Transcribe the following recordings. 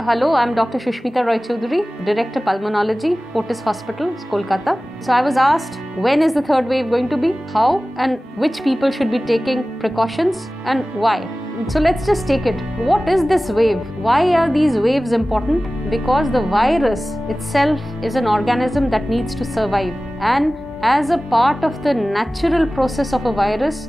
Hello, I'm Dr. Sushmita Roy Chowdhury, Director Pulmonology, Fortis Hospital, Kolkata. So I was asked when is the third wave going to be, how, and which people should be taking precautions, and why. So let's just take it. What is this wave? Why are these waves important? Because the virus itself is an organism that needs to survive. And as a part of the natural process of a virus,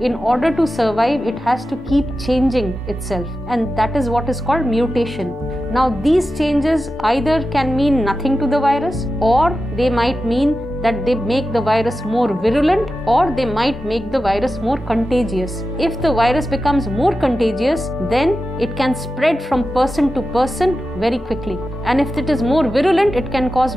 in order to survive, it has to keep changing itself. And that is what is called mutation. Now, these changes either can mean nothing to the virus or they might mean that they make the virus more virulent or they might make the virus more contagious. If the virus becomes more contagious, then it can spread from person to person very quickly. And if it is more virulent, it can cause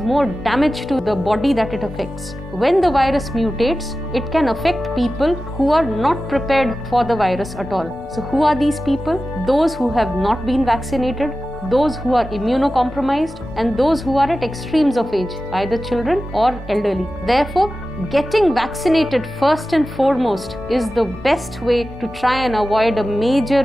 more damage to the body that it affects. When the virus mutates, it can affect people who are not prepared for the virus at all. So, who are these people? Those who have not been vaccinated, those who are immunocompromised, and those who are at extremes of age, either children or elderly. Therefore, getting vaccinated first and foremost is the best way to try and avoid a major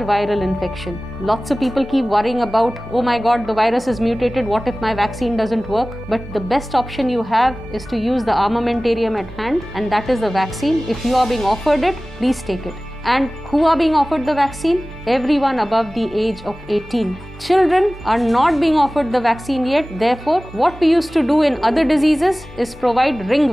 viral infection. Lots of people keep worrying about, oh my god, the virus is mutated, what if my vaccine doesn't work? But the best option you have is to use the armamentarium at hand, and that is the vaccine. If you are being offered it, please take it. And who are being offered the vaccine? Everyone above the age of 18. Children are not being offered the vaccine yet. Therefore, what we used to do in other diseases is provide ring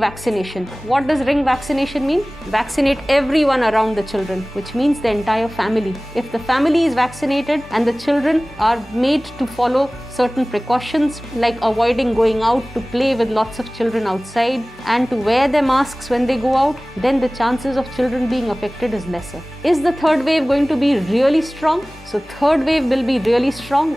vaccination. What does ring vaccination mean? Vaccinate everyone around the children, which means the entire family. If the family is vaccinated and the children are made to follow certain precautions like avoiding going out to play with lots of children outside and to wear their masks when they go out, then the chances of children being affected is lesser. Is the third wave going to be really strong? So, third wave will be really strong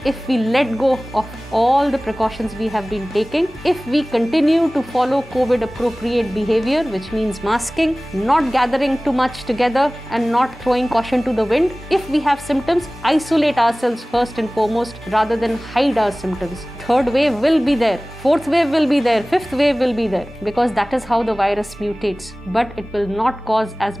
if we let go of all the precautions we have been taking. If we continue to follow COVID appropriate behavior, which means masking, not gathering too much together, and not throwing caution to the wind. If we have symptoms, isolate ourselves first and foremost rather than hide our symptoms. Third wave will be there, fourth wave will be there, fifth wave will be there because that is how the virus mutates. But it will not cause as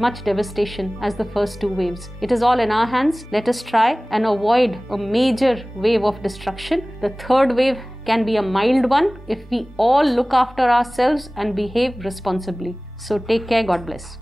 much devastation as the first two waves. It is all in our hands. Let us try and avoid a major wave of destruction. The third wave can be a mild one if we all look after ourselves and behave responsibly. So take care. God bless.